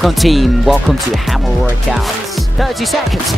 Welcome team, welcome to Hammer Workouts. 30 seconds.